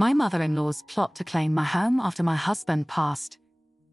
My mother-in-law's plot to claim my home after my husband passed.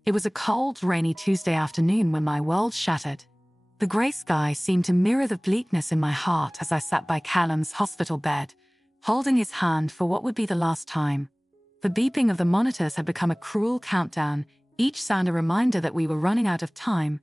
It was a cold, rainy Tuesday afternoon when my world shattered. The grey sky seemed to mirror the bleakness in my heart as I sat by Calum's hospital bed, holding his hand for what would be the last time. The beeping of the monitors had become a cruel countdown, each sound a reminder that we were running out of time.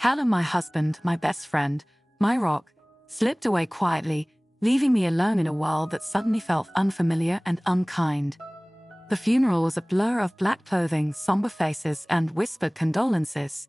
Calum, my husband, my best friend, my rock, slipped away quietly, leaving me alone in a world that suddenly felt unfamiliar and unkind. The funeral was a blur of black clothing, somber faces, and whispered condolences.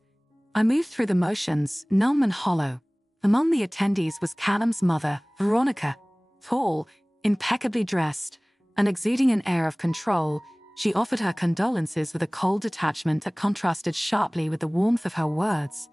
I moved through the motions, numb and hollow. Among the attendees was Calum's mother, Veronica. Tall, impeccably dressed, and exuding an air of control, she offered her condolences with a cold detachment that contrasted sharply with the warmth of her words.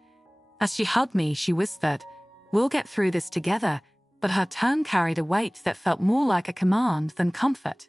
As she hugged me, she whispered, We'll get through this together, but her tone carried a weight that felt more like a command than comfort.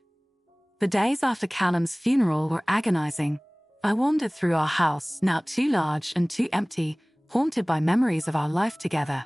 The days after Calum's funeral were agonizing. I wandered through our house, now too large and too empty, haunted by memories of our life together.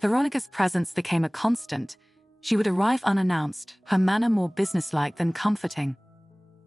Veronica's presence became a constant. She would arrive unannounced, her manner more businesslike than comforting.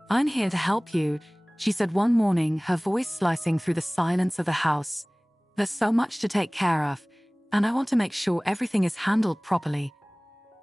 I'm here to help you, she said one morning, her voice slicing through the silence of the house. There's so much to take care of, and I want to make sure everything is handled properly.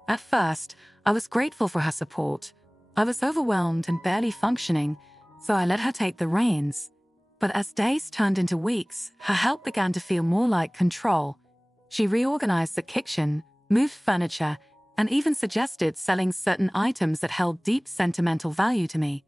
At first, I was grateful for her support. I was overwhelmed and barely functioning, so I let her take the reins. But as days turned into weeks, her help began to feel more like control. She reorganized the kitchen, moved furniture, and even suggested selling certain items that held deep sentimental value to me.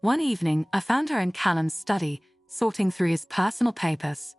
One evening, I found her in Calum's study, sorting through his personal papers.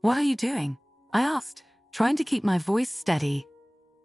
What are you doing? I asked, trying to keep my voice steady.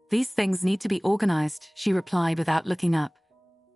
These things need to be organized, she replied without looking up.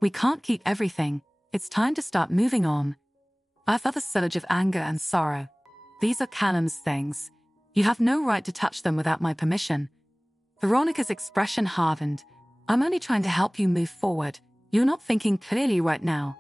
We can't keep everything. It's time to start moving on. I felt a surge of anger and sorrow. These are Calum's things. You have no right to touch them without my permission. Veronica's expression hardened. I'm only trying to help you move forward. You're not thinking clearly right now.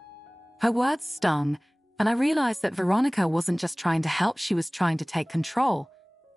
Her words stung, and I realized that Veronica wasn't just trying to help, she was trying to take control.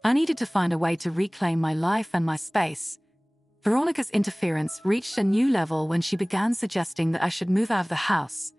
I needed to find a way to reclaim my life and my space. Veronica's interference reached a new level when she began suggesting that I should move out of the house.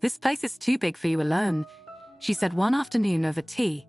This place is too big for you alone, she said one afternoon over tea.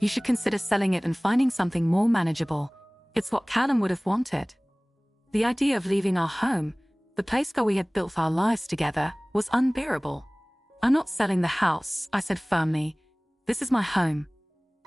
You should consider selling it and finding something more manageable. It's what Calum would have wanted. The idea of leaving our home, the place where we had built our lives together, was unbearable. I'm not selling the house, I said firmly. This is my home.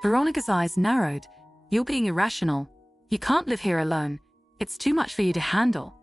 Veronica's eyes narrowed. You're being irrational. You can't live here alone. It's too much for you to handle.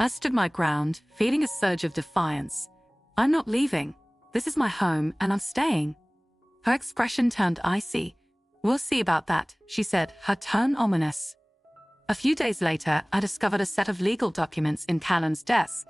I stood my ground, feeling a surge of defiance. I'm not leaving. This is my home, and I'm staying. Her expression turned icy. We'll see about that, she said, her tone ominous. A few days later, I discovered a set of legal documents in Calum's desk.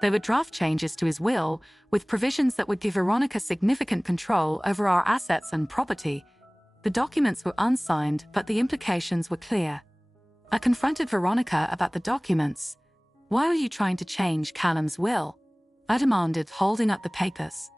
They were draft changes to his will, with provisions that would give Veronica significant control over our assets and property. The documents were unsigned, but the implications were clear. I confronted Veronica about the documents. Why are you trying to change Calum's will? I demanded, holding up the papers.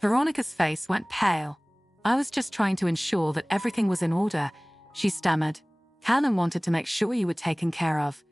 Veronica's face went pale. I was just trying to ensure that everything was in order, she stammered. Calum wanted to make sure you were taken care of.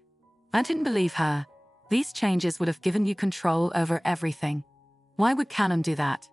I didn't believe her. These changes would have given you control over everything. Why would Calum do that?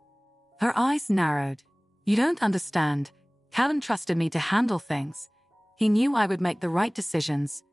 Her eyes narrowed. You don't understand. Calum trusted me to handle things. He knew I would make the right decisions.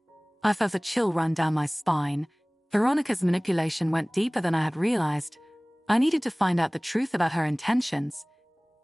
I felt a chill run down my spine. Veronica's manipulation went deeper than I had realized. I needed to find out the truth about her intentions.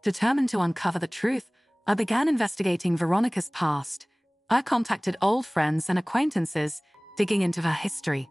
Determined to uncover the truth, I began investigating Veronica's past. I contacted old friends and acquaintances, digging into her history.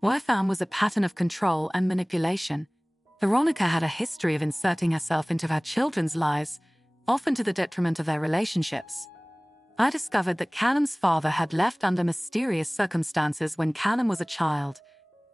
What I found was a pattern of control and manipulation. Veronica had a history of inserting herself into her children's lives, often to the detriment of their relationships. I discovered that Calum's father had left under mysterious circumstances when Calum was a child.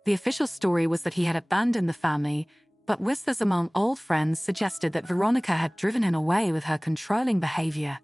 The official story was that he had abandoned the family, but whispers among old friends suggested that Veronica had driven him away with her controlling behavior.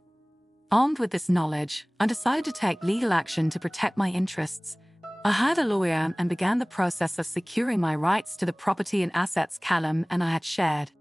Armed with this knowledge, I decided to take legal action to protect my interests. I hired a lawyer and began the process of securing my rights to the property and assets Calum and I had shared.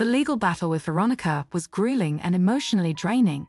The legal battle with Veronica was grueling and emotionally draining.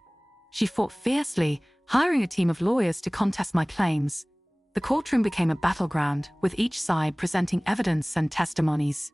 She fought fiercely, hiring a team of lawyers to contest my claims. The courtroom became a battleground, with each side presenting evidence and testimonies.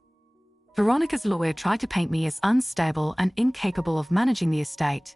Veronica's lawyer tried to paint me as unstable and incapable of managing the estate.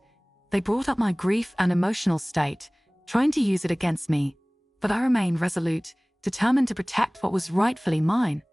They brought up my grief and emotional state, trying to use it against me, but I remained resolute, determined to protect what was rightfully mine.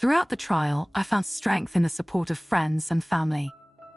Throughout the trial, I found strength in the support of friends and family.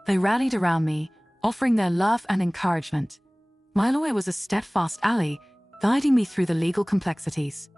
They rallied around me, offering their love and encouragement. My lawyer was a steadfast ally, guiding me through the legal complexities.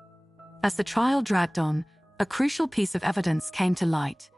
As the trial dragged on, a crucial piece of evidence came to light.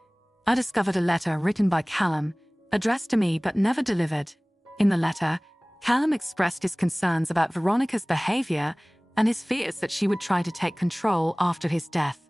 I discovered a letter written by Calum, addressed to me but never delivered. In the letter, Calum expressed his concerns about Veronica's behavior and his fears that she would try to take control after his death.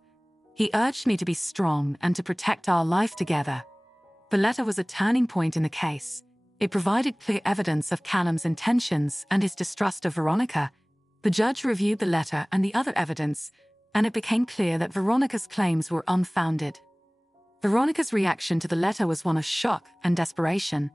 He urged me to be strong and to protect our life together. The letter was a turning point in the case. It provided clear evidence of Calum's intentions and his distrust of Veronica. The judge reviewed the letter and the other evidence, and it became clear that Veronica's claims were unfounded. Veronica's reaction to the letter was one of shock and desperation.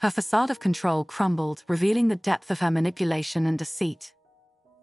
Her facade of control crumbled, revealing the depth of her manipulation and deceit.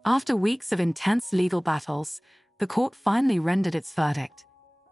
After weeks of intense legal battles, the court finally rendered its verdict.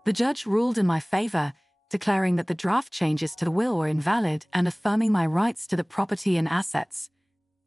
The judge ruled in my favor, declaring that the draft changes to the will were invalid and affirming my rights to the property and assets.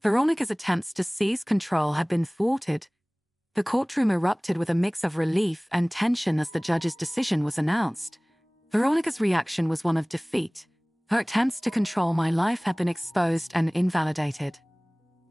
Veronica's attempts to seize control had been thwarted. The courtroom erupted with a mix of relief and tension as the judge's decision was announced. Veronica's reaction was one of defeat. Her attempts to control my life had been exposed and invalidated.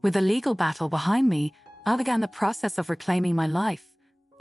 With the legal battle behind me, I began the process of reclaiming my life.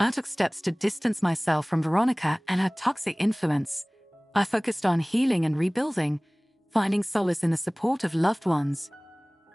I took steps to distance myself from Veronica and her toxic influence. I focused on healing and rebuilding, finding solace in the support of loved ones.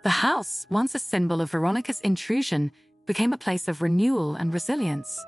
The house, once a symbol of Veronica's intrusion, became a place of renewal and resilience.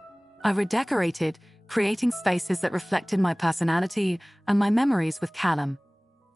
I redecorated, creating spaces that reflected my personality and my memories with Calum.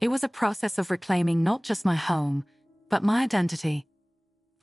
It was a process of reclaiming not just my home, but my identity.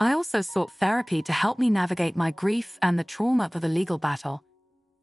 I also sought therapy to help me navigate my grief and the trauma of the legal battle.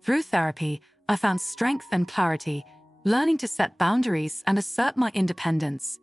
Through therapy, I found strength and clarity, learning to set boundaries and assert my independence.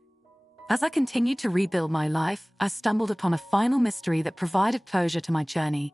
As I continued to rebuild my life, I stumbled upon a final mystery that provided closure to my journey.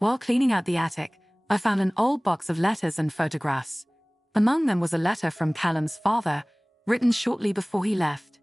While cleaning out the attic, I found an old box of letters and photographs. Among them was a letter from Calum's father, written shortly before he left.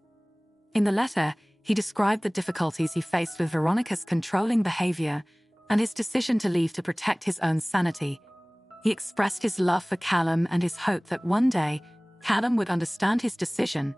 In the letter, he described the difficulties he faced with Veronica's controlling behavior and his decision to leave to protect his own sanity. He expressed his love for Calum and his hope that one day, Calum would understand his decision.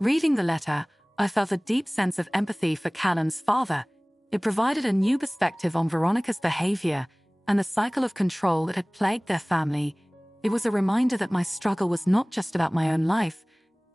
Reading the letter, I felt a deep sense of empathy for Calum's father. It provided a new perspective on Veronica's behavior and the cycle of control that had plagued their family, it was a reminder that my struggle was not just about my own life,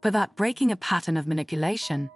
but about breaking a pattern of manipulation.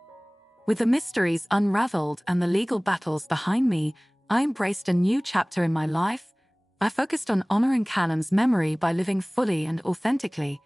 With the mysteries unraveled and the legal battles behind me, I embraced a new chapter in my life. I focused on honoring Calum's memory by living fully and authentically.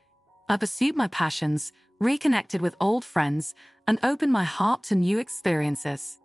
I pursued my passions, reconnected with old friends, and opened my heart to new experiences.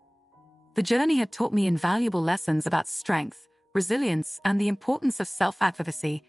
The journey had taught me invaluable lessons about strength, resilience, and the importance of self-advocacy,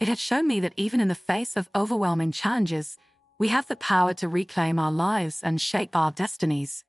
it had shown me that even in the face of overwhelming challenges, we have the power to reclaim our lives and shape our destinies.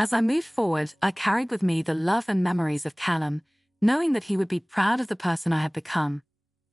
As I moved forward, I carried with me the love and memories of Calum, knowing that he would be proud of the person I had become.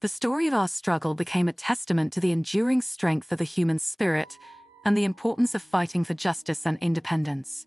The story of our struggle became a testament to the enduring strength of the human spirit and the importance of fighting for justice and independence.